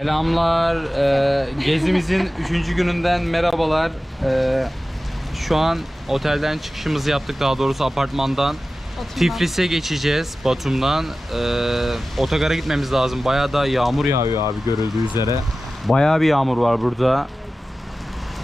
Selamlar. Ee, gezimizin 3. gününden merhabalar. Ee, şu an otelden çıkışımızı yaptık daha doğrusu apartmandan. Tiflis'e geçeceğiz Batum'dan. Ee, otogara gitmemiz lazım. Bayağı da yağmur yağıyor abi görüldüğü üzere. Bayağı bir yağmur var burada.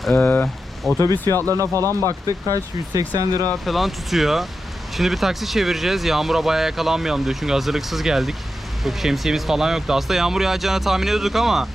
Ee, otobüs fiyatlarına falan baktık. Kaç? 180 lira falan tutuyor. Şimdi bir taksi çevireceğiz. Yağmura bayağı yakalanmayalım diyor. Çünkü hazırlıksız geldik. Çok şemsiyemiz falan yoktu. Aslında yağmur yağacağını tahmin ediyorduk ama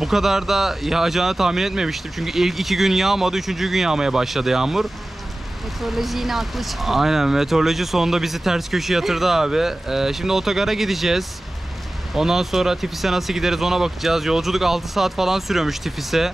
bu kadar da yağacağını tahmin etmemiştim. Çünkü ilk iki gün yağmadı. Üçüncü gün yağmaya başladı yağmur. Meteoroloji yine haklı çıktı. Aynen meteoroloji sonunda bizi ters köşe yatırdı abi. Ee, şimdi otogara gideceğiz. Ondan sonra Tiflis'e nasıl gideriz ona bakacağız. Yolculuk 6 saat falan sürüyormuş Tiflis'e.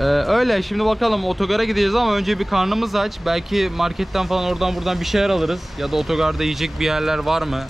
Ee, öyle şimdi bakalım otogara gideceğiz ama önce bir karnımız aç. Belki marketten falan oradan buradan bir şeyler alırız. Ya da otogarda yiyecek bir yerler var mı?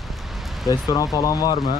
Restoran falan var mı?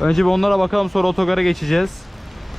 Önce bir onlara bakalım sonra otogara geçeceğiz.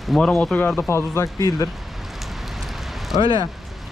Umarım otogarda fazla uzak değildir. Öyle.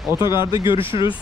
Otogarda görüşürüz.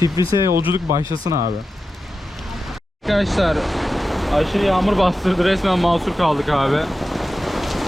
Tiflis'e yolculuk başlasın abi. Arkadaşlar aşırı yağmur bastırdı resmen mahsur kaldık abi.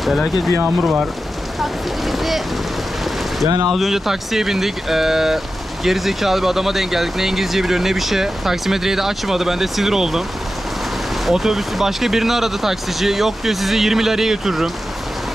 Felaket bir yağmur var. Taksici bizi Yani az önce taksiye bindik. Ee, geri zekalı bir adama denk geldik. Ne İngilizce biliyor ne bir şey. Taksimetreyi de açmadı. Ben de sinir oldum. Otobüsü başka birini aradı taksici. Yok diyor sizi 20 liraya götürürüm.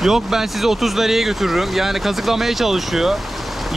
Yok ben sizi 30 liraya götürürüm. Yani kazıklamaya çalışıyor.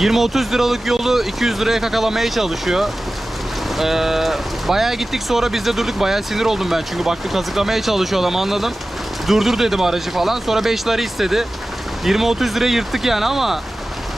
20-30 liralık yolu 200 liraya kakalamaya çalışıyor. Ee, bayağı gittik sonra biz de durduk. Bayağı sinir oldum ben çünkü baktım kazıklamaya çalışıyor adam anladım. Durdur dedim aracı falan. Sonra 5 lira istedi. 20-30 liraya yırttık yani ama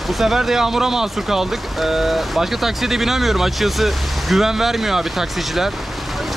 bu sefer de yağmura mahsur kaldık. Ee, başka taksiye de binemiyorum açıkçası. Güven vermiyor abi taksiciler.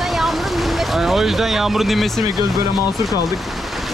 Yüzden yağmurun dinmesi. Yani o yüzden yağmurun dinmesini bekliyoruz. Böyle mahsur kaldık.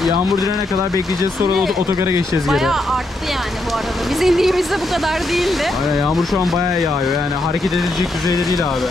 Yağmur dinene kadar bekleyeceğiz. Sonra ot- otogara geçeceğiz geri. Bayağı arttı yani bu arada. Biz indiğimizde bu kadar değildi. Aynen yağmur şu an bayağı yağıyor. Yani hareket edilecek düzeyde değil abi.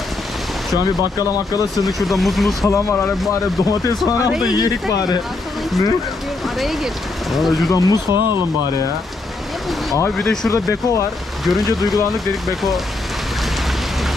Şu an bir bakkala makkala sığındık. Şurada muz muz falan var. Hani bari domates falan al da yiyek girsene bari. ya. Ne? Araya gir. Valla şuradan muz falan alalım bari ya. Abi bir de şurada Beko var. Görünce duygulandık dedik Beko.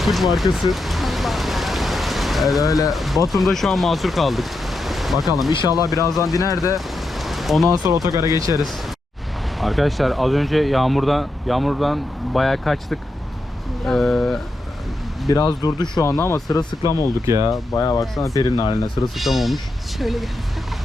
Türk markası. Evet öyle. Batum'da şu an mahsur kaldık. Bakalım inşallah birazdan diner de ondan sonra otogara geçeriz. Arkadaşlar az önce yağmurdan yağmurdan bayağı kaçtık. Ee, biraz durdu şu anda ama sırılsıklam olduk ya. Bayağı baksana perinin haline sırılsıklam olmuş. Şöyle gel.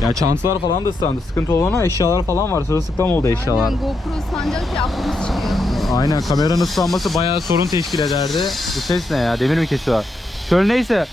Yani çantalar falan da ıslandı. Sıkıntı olan o eşyalar falan var. Sırılsıklam oldu eşyalar. Aynen GoPro ıslanacak ki aklımız çıkıyor. Aynen kameranın ıslanması bayağı sorun teşkil ederdi. Bu ses ne ya? Demir mi kesiyorlar? Şöyle neyse.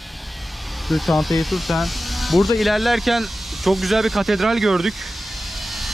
Şu çantayı tut sen. Burada ilerlerken çok güzel bir katedral gördük.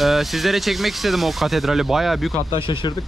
Ee, sizlere çekmek istedim o katedrali. Bayağı büyük hatta şaşırdık.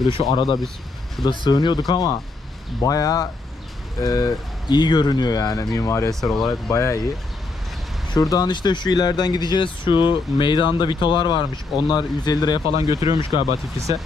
Böyle şu arada biz şurada sığınıyorduk ama bayağı e, iyi görünüyor yani mimari eser olarak bayağı iyi. Şuradan işte şu ileriden gideceğiz. Şu meydanda vitolar varmış. Onlar 150 liraya falan götürüyormuş galiba Tiflis'e.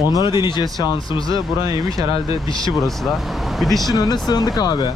Onlara deneyeceğiz şansımızı. Bura neymiş? Herhalde dişçi burası da. Bir dişçinin önüne sığındık abi.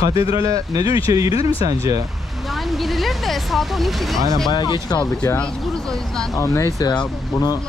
Katedrale ne diyor içeri girilir mi sence? Yani girilir de saat 12'de Aynen, şey bayağı geç kaldık ya. Mecburuz o yüzden. Ama neyse ya bunu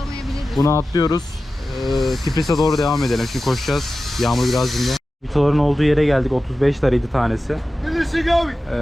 bunu atlıyoruz. Ee, Tiflis'e doğru devam edelim. Şimdi koşacağız. Yağmur biraz dindi. Vitoların olduğu yere geldik. 35 liraydı tanesi. Ee,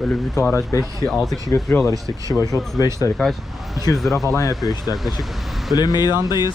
böyle bir vito araç 5 kişi 6 kişi götürüyorlar işte kişi başı 35 lira kaç 200 lira falan yapıyor işte yaklaşık. Böyle meydandayız.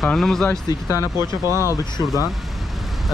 Karnımız açtı. iki tane poğaça falan aldık şuradan.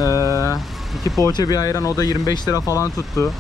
Ee, iki poğaça bir ayran o da 25 lira falan tuttu.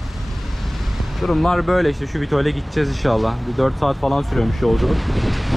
Durumlar böyle işte şu Vito ile gideceğiz inşallah. Bir 4 saat falan sürüyormuş yolculuk.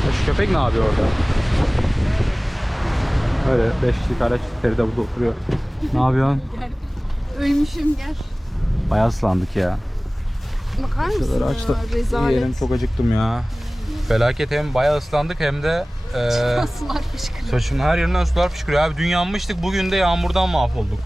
Ya Şu köpek ne yapıyor orada? Öyle 5 kişilik araç Feride burada oturuyor. ne yapıyorsun? Ölmüşüm gel. Bayağı ıslandık ya. Bakar mısın Şuraları aç da ya? Rezalet. yiyelim çok acıktım ya. Felaket hem bayağı ıslandık hem de e, Sular fışkırıyor. saçın her yerinden sular fışkırıyor. Abi dün yanmıştık bugün de yağmurdan mahvolduk.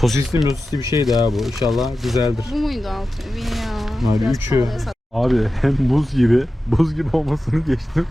Sosisli sosisli bir şeydi ha bu. İnşallah güzeldir. Bu muydu altı? Bir ya. Abi Biraz üçü. pahalıya sat- Abi hem buz gibi, buz gibi olmasını geçtim.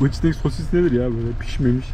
Bu içindeki sosis nedir ya böyle pişmemiş.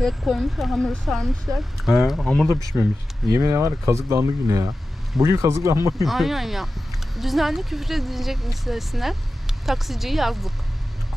Evet koymuşlar hamuru sarmışlar. He hamur da pişmemiş. Yemin var ya, kazıklandık yine ya. Bugün kazıklanma günü. Aynen ya. Düzenli küfür edilecek listesine taksiciyi yazdık.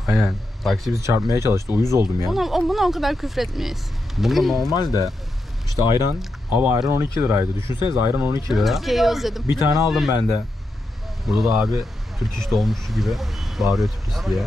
Aynen. Taksi bizi çarpmaya çalıştı. Uyuz oldum ya. Ona, o- buna o kadar küfür etmeyiz. Bunda normal de işte ayran ama ayran 12 liraydı. Düşünsenize ayran 12 lira. Türkiye'yi özledim. Bir tane aldım ben de. Burada da abi Türk iş dolmuşçu gibi bağırıyor Tiflis diye.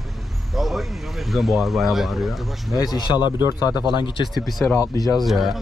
Bizden bu bayağı bağırıyor. Neyse inşallah bir 4 saate falan gideceğiz Tiflis'e rahatlayacağız ya.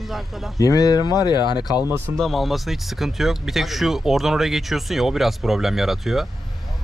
Yemin ederim var ya hani kalmasında malmasında hiç sıkıntı yok. Bir tek şu oradan oraya geçiyorsun ya o biraz problem yaratıyor.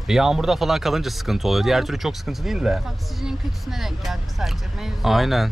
E, Yağmurda falan kalınca sıkıntı oluyor. Diğer türlü çok sıkıntı değil de. Taksicinin kötüsüne denk geldik sadece. Mevzu. Aynen.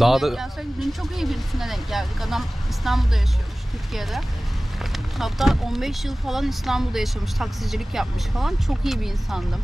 Daha da söyleyeyim, dün çok iyi birisine denk geldik. Adam İstanbul'da yaşıyormuş Türkiye'de. Hatta 15 yıl falan İstanbul'da yaşamış, taksicilik yapmış falan. Çok iyi bir insandı.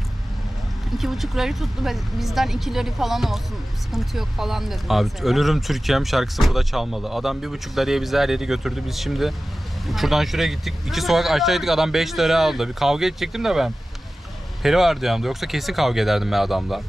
İki buçuk lira tuttu. Bizden iki lira falan olsun. Sıkıntı yok falan dedim. Abi mesela. ölürüm Türkiye'm şarkısı burada çalmalı. Adam bir buçuk liraya bizi her yeri götürdü. Biz şimdi şuradan şuraya gittik. iki sokak aşağı gittik adam 5 lira aldı. Bir kavga edecektim de ben. Peri vardı yanımda. Yoksa kesin kavga ederdim ben adamla.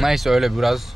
Neyse öyle biraz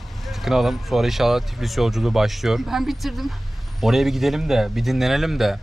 tıkınalım. Sonra inşallah Tiflis yolculuğu başlıyor. Ben bitirdim. Oraya bir gidelim de bir dinlenelim de.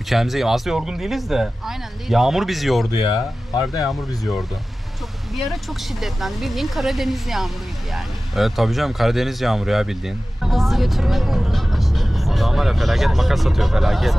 Bir kendimize gelin. Aslında yorgun değiliz de. Aynen değil. Yağmur bizi yordu ya. Harbiden yağmur bizi yordu. Çok, bir ara çok şiddetlendi. Bildiğin Karadeniz yağmuruydu yani. Evet tabii canım Karadeniz yağmuru ya bildiğin. Hızlı götürmek uğruna aşırı. Adam var ya felaket makas satıyor felaket.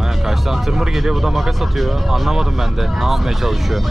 Aynen karşıdan tırmır geliyor bu da makas atıyor. Anlamadım ben de ne yapmaya çalışıyor.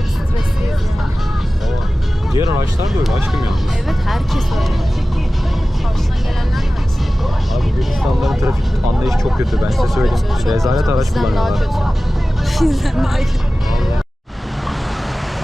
Çok stresliyiz yani. Diğer araçlar da öyle aşkım yalnız. Evet herkes öyle. Karşıdan gelenler var. Abi Gürcistanların trafik anlayışı çok kötü ben size söyleyeyim. Rezalet araç Bizden daha kullanıyorlar. kötü. Bizden daha kötü.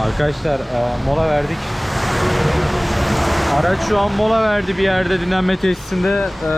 Arkadaşlar e, mola verdik. Araç şu an mola verdi bir yerde dinlenme tesisinde. E,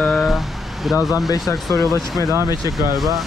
Birazdan 5 dakika sonra yola çıkmaya devam edecek galiba.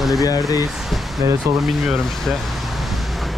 Böyle bir yerdeyiz. Neresi olduğunu bilmiyorum işte.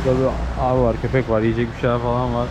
Burada bir abi var, köpek var, yiyecek bir şeyler falan var.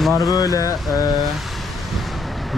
Bunlar böyle e,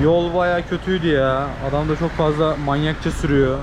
yol baya kötüydü ya. Adam da çok fazla manyakça sürüyor.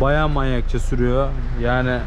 Baya manyakça sürüyor. Yani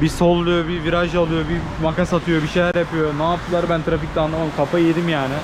bir solluyor, bir viraj alıyor, bir makas atıyor, bir şeyler yapıyor. Ne yaptılar ben trafikte anlamadım. Kafayı yedim yani.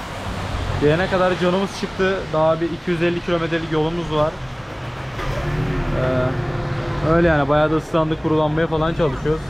Gelene kadar canımız çıktı. Daha bir 250 kilometrelik yolumuz var. Ee, öyle yani bayağı da ıslandık kurulanmaya falan çalışıyoruz.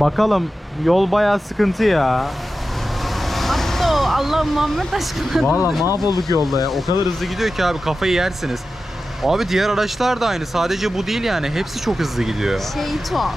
Bakalım yol bayağı sıkıntı ya. Hatta o Allah Muhammed aşkına. Valla mahvolduk yolda ya. O kadar hızlı gidiyor ki abi kafayı yersiniz. Abi diğer araçlar da aynı. Sadece bu değil yani. Hepsi çok hızlı gidiyor. Şey tuhaf.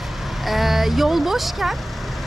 Ee, yol boşken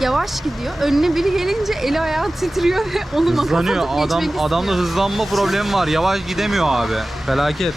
yavaş gidiyor. Önüne biri gelince eli ayağı titriyor ve onu makas Hızlanıyor. atıp Adam geçmek adamda istiyor. hızlanma problemi var. Yavaş gidemiyor abi. Felaket.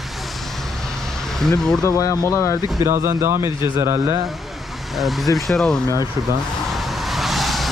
Şimdi burada bayağı mola verdik. Birazdan devam edeceğiz herhalde. Ee, bize bir şeyler alalım ya şuradan.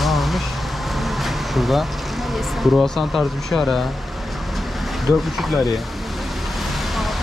Ne almış? Şurada. Kruvasan tarzı bir şey ara. 4,5 liraya.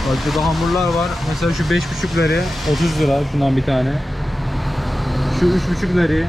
Bak şurada hamurlar var. Mesela şu 5,5 liraya 30 lira şundan bir tane. Şu 3,5 liraya.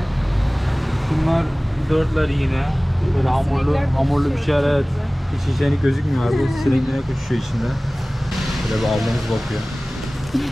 Şunlar 4 lira yine. Böyle hamurlu hamurlu bir şeyler evet. Hiç hijyenik gözükmüyor abi. Sineklerine koşuyor içinde. Böyle bir aldığımız bakıyor. Thank you.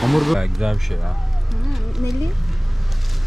Hamur böyle. Güzel bir şey ya. Neli?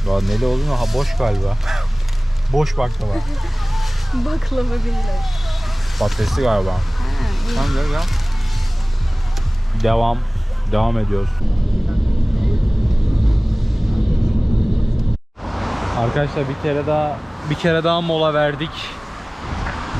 Ya neli oldu mu? Ha boş galiba. boş baklava. Baklava değil. Patatesli galiba. Tamam gel gel. Devam. Devam ediyoruz. Arkadaşlar bir kere daha bir kere daha mola verdik.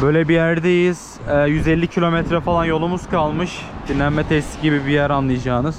Böyle bir yerdeyiz. Ee, 150 kilometre falan yolumuz kalmış. Dinlenme tesisi gibi bir yer anlayacağınız.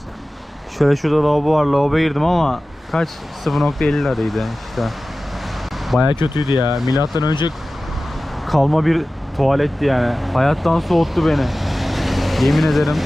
Şöyle şurada lavabo var. Lavaboya girdim ama kaç 0.50 liraydı işte. Baya kötüydü ya. Milattan önce kalma bir tuvaletti yani. Hayattan soğuttu beni. Yemin ederim.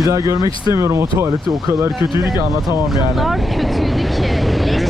Bir daha görmek istemiyorum o tuvaleti. O kadar kötüydü ki anlatamam O yani. kadar kötüydü ki. Gibiydi.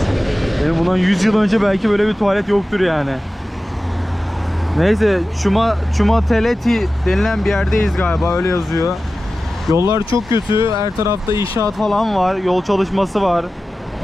Benim bundan 100 yıl önce belki böyle bir tuvalet yoktur yani. Neyse Çuma, Çuma Teleti denilen bir yerdeyiz galiba öyle yazıyor. Yollar çok kötü. Her tarafta inşaat falan var. Yol çalışması var.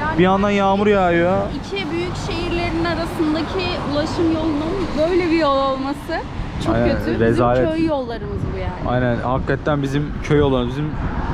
Yani Bir yandan yağmur yağıyor. İki büyük şehirlerin arasındaki ulaşım yolunun böyle bir yol olması çok Aynen, kötü. rezalet. Bizim köy yollarımız bu yani. Aynen hakikaten bizim köy yolları. Bizim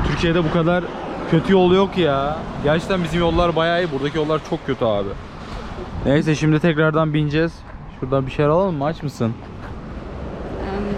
Türkiye'de bu kadar kötü yol yok ya. Gerçekten bizim yollar bayağı iyi. Buradaki yollar çok kötü abi. Neyse şimdi tekrardan bineceğiz. Şuradan bir şeyler alalım mı? Aç mısın?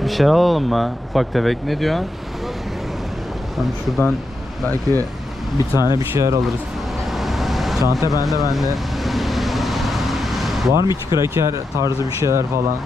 Bir şeyler alalım mı? Ufak tefek. Ne diyorsun? Tamam şuradan belki bir tane bir şeyler alırız. Çanta bende bende. Var mı ki kraker tarzı bir şeyler falan?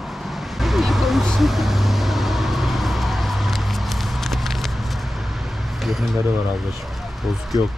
Yakınları var ablacığım. Bozuk yok.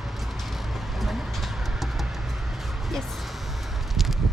Yes.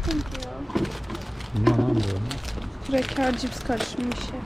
Thank you. Ne lan bu? Kraker cips karışımı bir şey.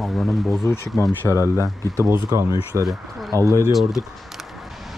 Ablanın bozuğu çıkmamış herhalde. Gitti bozuk almıyor üçleri. Allah'ı diyorduk.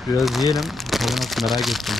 Biraz yiyelim. Tadı nasıl merak ettim.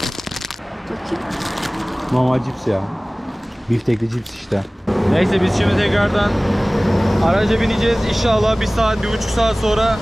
Normal cips ya. Biftekli cips işte. Neyse biz şimdi tekrardan araca bineceğiz. İnşallah bir saat, bir buçuk saat sonra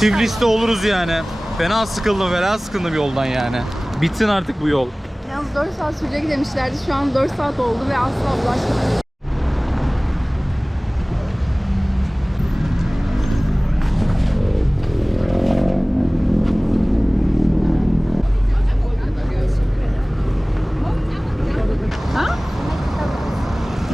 Tiflis'te oluruz yani. Fena sıkıldım, fena sıkıldım yoldan yani. Bitsin artık bu yol. Yalnız 4 saat sürecek demişlerdi. Şu an 4 saat oldu ve asla ulaşmadık.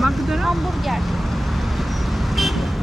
McDonald's hamburger.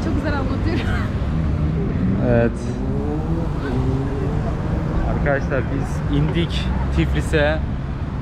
Çok güzel anlatıyor. Evet. Arkadaşlar biz indik Tiflis'e.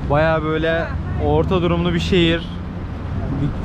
Baya böyle orta durumlu bir şehir.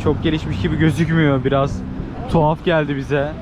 Çok gelişmiş gibi gözükmüyor. Biraz tuhaf geldi bize.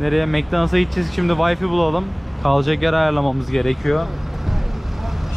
Nereye? McDonald's'a gideceğiz. Şimdi Wi-Fi bulalım. Kalacak yer ayarlamamız gerekiyor.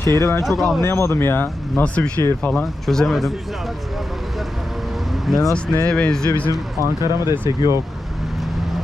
Şehri ben çok anlayamadım ya. Nasıl bir şehir falan çözemedim. Ne nasıl neye benziyor? Bizim Ankara mı desek? Yok.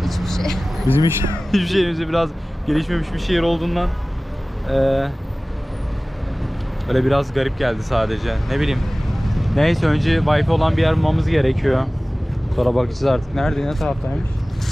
Hiçbir şey. Bizim iş, hiçbir şeyimizde biraz gelişmemiş bir şehir olduğundan eee öyle biraz garip geldi sadece. Ne bileyim. Neyse önce Wi-Fi olan bir yer bulmamız gerekiyor. Sonra bakacağız artık. Nerede? Ne taraftaymış?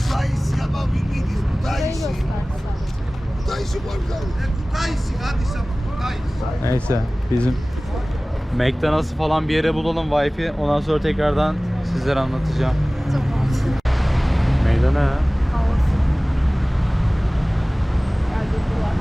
Kutaisi ama Kutaisi. Kutaisi var? Kutaisi hadi Kutaisi. Neyse bizim McDonald's falan bir yere bulalım Wi-Fi. Ondan sonra tekrardan sizlere anlatacağım. Tamam. Meydana ya. Havası. Geldi kulak.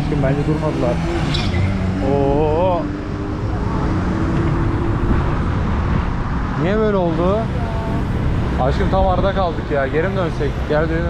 Aşkım bence durmadılar. Oo. Niye böyle oldu? Aşkım tam arada kaldık ya. Geri mi dönsek? Gel dönelim.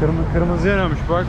Kırmızı, kırmızı yanıyormuş bak.